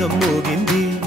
మేఘాల్లో రాగం మోగింది.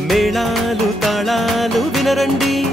మేళాలు తాళాలు వినరండి.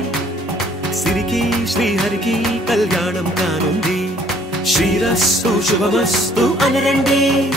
సిరికి శ్రీహరికి కళ్యాణం కానుంది. శ్రీరస్సు శుభమస్తు అనరండి.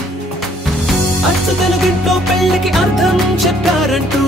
అచ్చు తెలుగింట్లో పెళ్ళికి అర్థం చెప్పారంటూ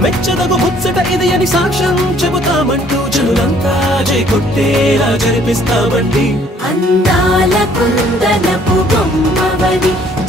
మెచ్చదగు ముచ్చట ఇది అని సాక్ష్యం చెబుతామంటూ జనులంతా జై కొట్టేలా జరిపిస్తామండి. అందాల కుందనపు బొమ్మవని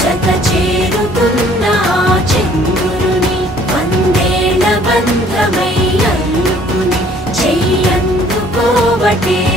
be.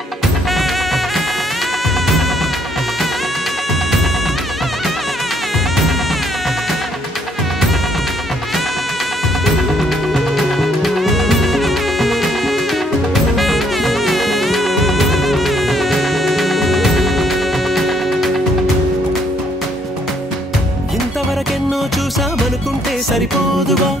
చూసామనుకుంటే సరిపోదుగా?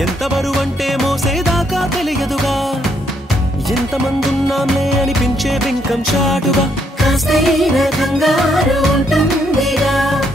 ఎంత బరువంటే మోసేదాకా తెలియదుగా? ఎంతమందున్నాంలే అనిపించే బింకం చాటుగా?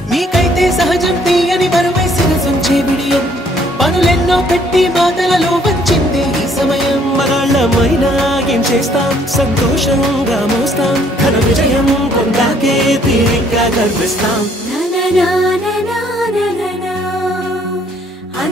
నీకైతే సహజం తీయని బరువై శిరసుంచే విడియం. పనులెన్నో పెట్టి మాటలలో వంచింది ఈ సమయం. మగాళ్ళమైనా ఏం చేస్తాం? సంతోషంగా మోస్తాం. ఘన విజయం పొందాకే తీరిగ్గా గర్విస్తాం.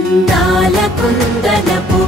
అందాల కుందనపు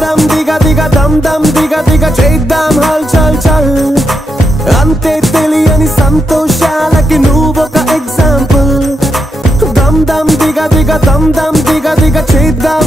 దమ్ దిగ దిగ దమ్ దమ్ దిగ దిగ చేద్దాం హల్ చల్ చల్. అంతే తెలియని సంతోషాలకి నువ్వొక ఎగ్జాంపుల్ దమ్ దమ్ దిగ దిగ దమ్ దమ్ దిగ దిగ చేద్దాం